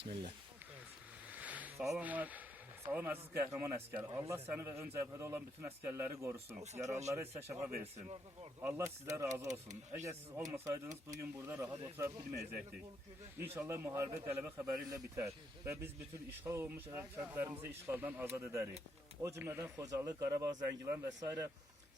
Bismillah. Salam, salam əziz qəhrəman əskər. Allah səni və ön cəbhədə olan bütün əskərləri qorusun. Yaralılara isə şəfa versin. Allah sizdən razı olsun. Əgər siz olmasaydınız bugün burada rahat otura bilməyəcəkdik. İnşallah müharibə qələbə xəbəri ilə bitər və biz bütün işğal olmuş kəndlərimizi işğaldan azad edərik. O cümlədən Xocalı, Qarabağ, Zəngilan və s.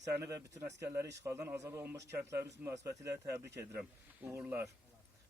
səni və bütün əskərləri işğaldan azad olmuş kəndlərimiz münasibətilə təbrik edirəm. Uğurlar.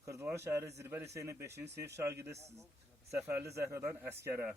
Xırdalan şəhəri Zirvə Liseyinin 5-ci sinif şagirdi Səfərli Zəhradan əskərə.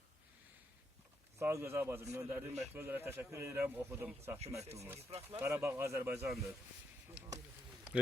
Sağ ol gözəl bacım, göndərdiyin məktubə görə təşəkkür edirəm, oxudum, çatdı məktubunuz. Qarabağ Azərbaycandır.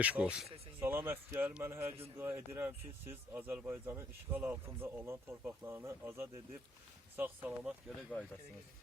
Eşq olsun. Salam əskər, mən hər gün dua edirəm ki, siz Azərbaycanın işğal altında olan torpaqlarını azad edib sağ-salamat geri qayıdasınız.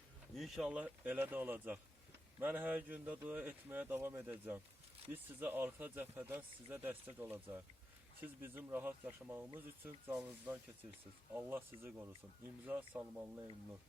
İnşallah elə də olacaq. Mən hər gün də dua etməyə davam edəcəm. Biz sizə arxa cəbhədən sizə dəstək olacaq. Siz bizim rahat yaşamağımız üçün canınızdan keçirsiniz. Allah sizi qorusun. İmza Salmanlı Elnur.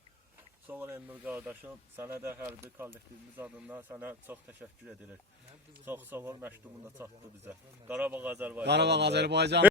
Sonra Elnur qardaşım, sənə də hərbi kollektivimiz adından sənə çox təşəkkür edirik. Çox sağ ol, məktubun da çatdı bizə. Qarabağ Azərbaycan. Qarabağ Azərbaycan.